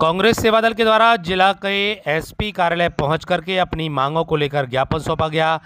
कांग्रेस सेवा दल के द्वारा जिला के एसपी कार्यालय पहुँच करके अपनी मांगों को लेकर ज्ञापन सौंपा गया।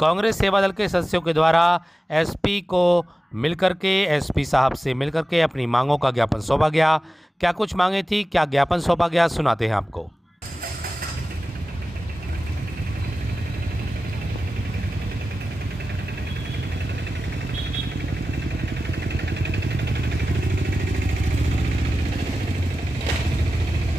कांग्रेस सेवा दल के सदस्यों के द्वारा एसपी को मिलकर के, एसपी साहब से मिलकर के अपनी मांगों का ज्ञापन सौंपा गया। क्या कुछ मांगे थी, क्या ज्ञापन सौंपा गया, सुनाते हैं आपको।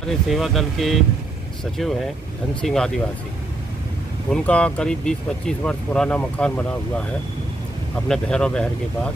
हमारे सेवा दल के सचिव हैं धन सिंह आदिवासी। उनका करीब 20-25 वर्ष पुराना मकान बना हुआ है, अपने भैरव बहर के पास।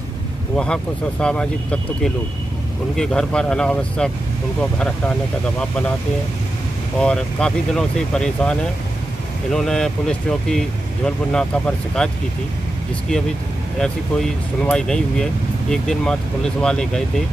वहाँ कुछ सामाजिक तत्व के लोग, उनके घर पर अनावश्यक उनको घर हटाने का दबाव बनाते हैं और काफ़ी दिनों से परेशान हैं। इन्होंने पुलिस चौकी जबलपुर नाका पर शिकायत की थी, जिसकी अभी ऐसी कोई सुनवाई नहीं हुई है। एक दिन मात्र पुलिस वाले गए थे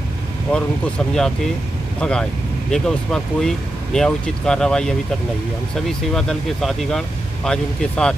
और उनको समझा के भगाए। लेकिन उस पर कोई न्यायोचित कार्रवाई अभी तक नहीं हुई। हम सभी सेवा दल के साथीगण आज उनके साथ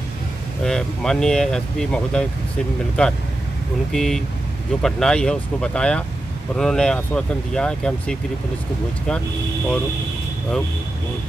माननीय एसपी महोदय से मिलकर उनकी जो कठिनाई है उसको बताया और उन्होंने आश्वासन दिया है कि हम शीघ्र ही पुलिस को भेजकर और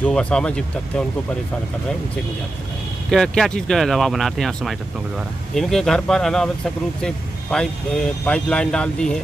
जो असामाजिक तथ्य उनको परेशान कर रहे हैं उनसे निजात कराएँगे क्या क्या चीज़ का दबाव बनाते हैं समाज तत्वों के द्वारा? इनके घर पर अनावश्यक रूप से पाइप पाइप लाइन डाल दी है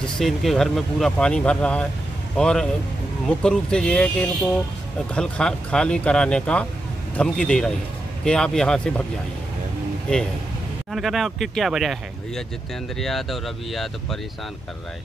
जिससे इनके घर में पूरा पानी भर रहा है। और मुख्य रूप से ये है कि इनको घर खा, खाली कराने का धमकी दे रही है कि आप यहाँ से भग जाइए। ये है। परेशान कर रहे हैं और क्या वजह है? भैया जितेंद्र यादव और रवि यादव परेशान कर रहा है।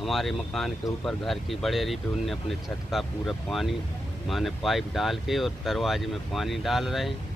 हमारे मकान के ऊपर घर की बड़ेरी पे उनने अपने छत का पूरा पानी माने पाइप डाल के और दरवाजे में पानी डाल रहे हैं।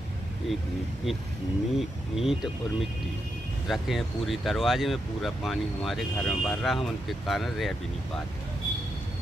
ईंट ईंट- ईंट और मिट्टी रखे हैं पूरी दरवाजे में पूरा पानी हमारे घर में भर रहा है। हम उनके कारण रह भी नहीं पाते।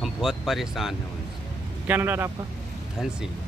हम बहुत परेशान हैं उनसे। क्या नाम आपका? धन सिंह